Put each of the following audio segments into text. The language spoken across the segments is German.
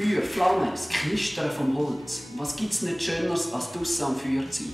Feuer, Flamme, das Knistern vom Holz. Was gibt es nicht Schöneres, als draussen am Feuer zu sein?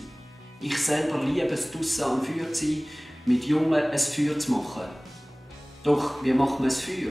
Ich selber liebe es, draussen am Feuer zu sein, mit Jungen ein Feuer zu machen. Doch, wie macht man ein Feuer?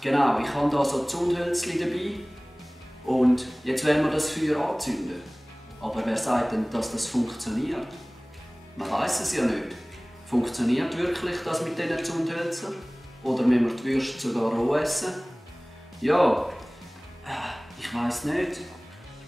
Genau, ich habe hier so Zündhölzchen dabei und jetzt werden wir das Feuer anzünden. Aber wer sagt denn, dass das funktioniert? Man weiß es ja nicht. Funktioniert wirklich das mit diesen Zündhölzern? Oder müssen wir die Würste sogar roh essen? Ja, ich weiß nicht.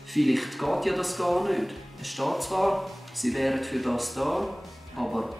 Vielleicht geht ja das gar nicht. Es steht zwar, sie wären für das da, aber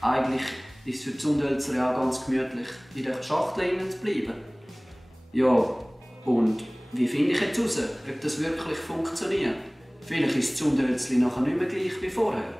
eigentlich ist es für die Zündhölzer ja auch ganz gemütlich, in der Schachtel zu bleiben. Ja, und wie finde ich jetzt heraus, ob das wirklich funktioniert? Vielleicht ist das Zündhölzchen nachher nicht mehr gleich wie vorher.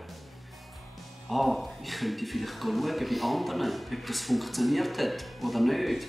Ah, ich könnte vielleicht schauen bei anderen, ob das funktioniert hat oder nicht.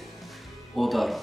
Oder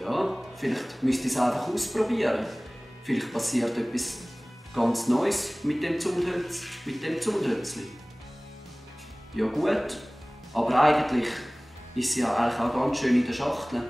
ja, vielleicht müsste ich es einfach ausprobieren. Vielleicht passiert etwas ganz Neues mit dem Zündhölz, mit dem Zündhölzli. Ja gut, aber eigentlich ist sie ja eigentlich auch ganz schön in der Schachtel.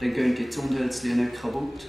Dann gehen die Zündhölzli nicht kaputt.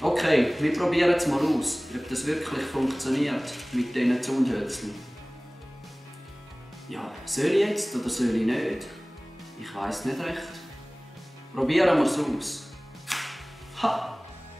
Okay, wir probieren es mal aus, ob das wirklich funktioniert mit diesen Zündhölzli. Ja, soll ich jetzt oder soll ich nicht? Ich weiß nicht recht. Probieren wir es aus. Ha!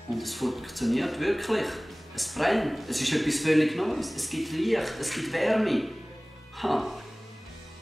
Und es funktioniert wirklich. Es brennt. Es ist etwas völlig Neues. Es gibt Licht, es gibt Wärme. Ha!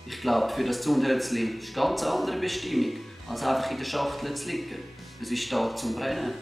Ich glaube, für das Zündhölzli ist eine ganz andere Bestimmung, als einfach in der Schachtel zu liegen. Es ist da zum Brennen.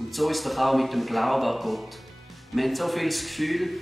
Und so ist es doch auch mit dem Glauben an Gott. Wir haben so viel das Gefühl,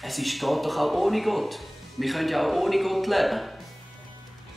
es ist, geht doch auch ohne Gott. Wir können ja auch ohne Gott leben.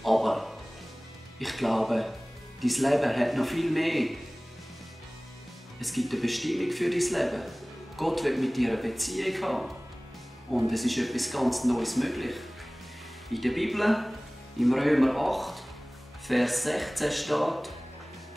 Aber ich glaube, dein Leben hat noch viel mehr. Es gibt eine Bestimmung für dein Leben. Gott will mit dir eine Beziehung haben. Und es ist etwas ganz Neues möglich. In der Bibel, im Römer 8, Vers 16 steht,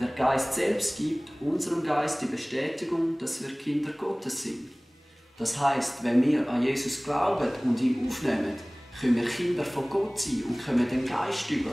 der Geist selbst gibt unserem Geist die Bestätigung, dass wir Kinder Gottes sind. Das heißt, wenn wir an Jesus glauben und ihn aufnehmen, können wir Kinder von Gott sein und kommen dem Geist über,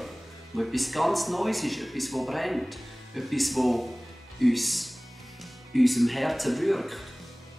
wo etwas ganz Neues ist, etwas, wo brennt, etwas, wo uns unserem Herzen wirkt.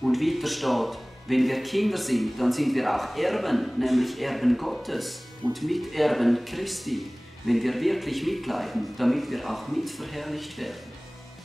Und weiter steht, wenn wir Kinder sind, dann sind wir auch Erben, nämlich Erben Gottes und Miterben Christi wenn wir wirklich mitleiden, damit wir auch mitverherrlicht werden.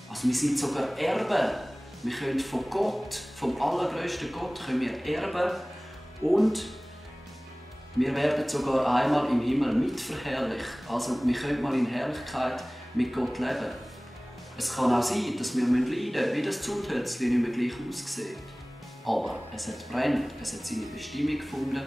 Also wir sind sogar Erben. Wir können von Gott, vom allergrößten Gott, können wir erben und wir werden sogar einmal im Himmel mitverherrlicht. Also wir können mal in Herrlichkeit mit Gott leben. Es kann auch sein, dass wir leiden müssen, wie das Zundhölzchen nicht mehr gleich aussieht. Aber es hat brennt, es hat seine Bestimmung gefunden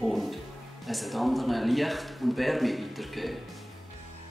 und es hat anderen Licht und Wärme weitergegeben.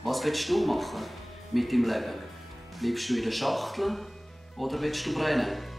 Was willst du machen mit deinem Leben? Bleibst du in der Schachtel oder willst du brennen?